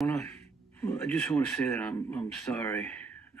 Well, I just want to say that I'm I'm sorry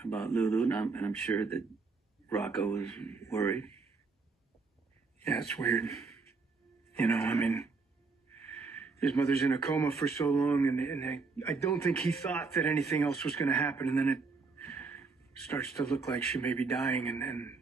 about Lulu, and I'm, and I'm sure that Rocco was worried. Yeah, it's weird. You know, I mean, his mother's in a coma for so long, and, and I, I don't think he thought that anything else was going to happen, and then it starts to look like she may be dying, and, and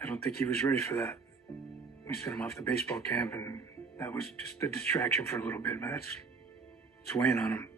I don't think he was ready for that. We sent him off to baseball camp, and that was just a distraction for a little bit, but that's it's weighing on him.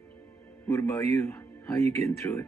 What about you? How you getting through it?